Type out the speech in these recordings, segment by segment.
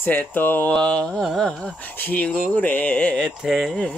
瀬戸は日暮れて、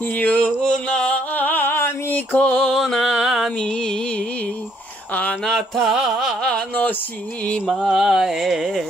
夕波小波、あなたの島へ、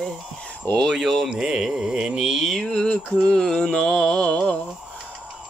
お嫁に行くの。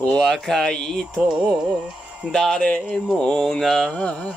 若いと誰もが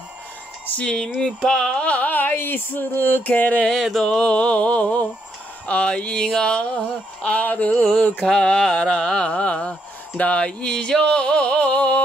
心配するけれど、愛があるから大丈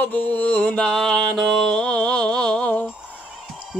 夫なの。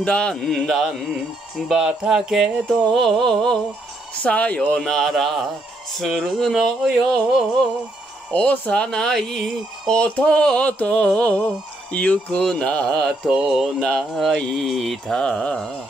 だんだん畑とさよならするのよ。幼い弟行くなと泣いた。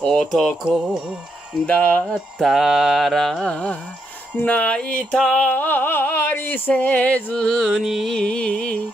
男だったら泣いたりせずに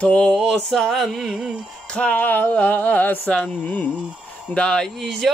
父さん母さん大丈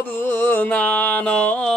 夫なの？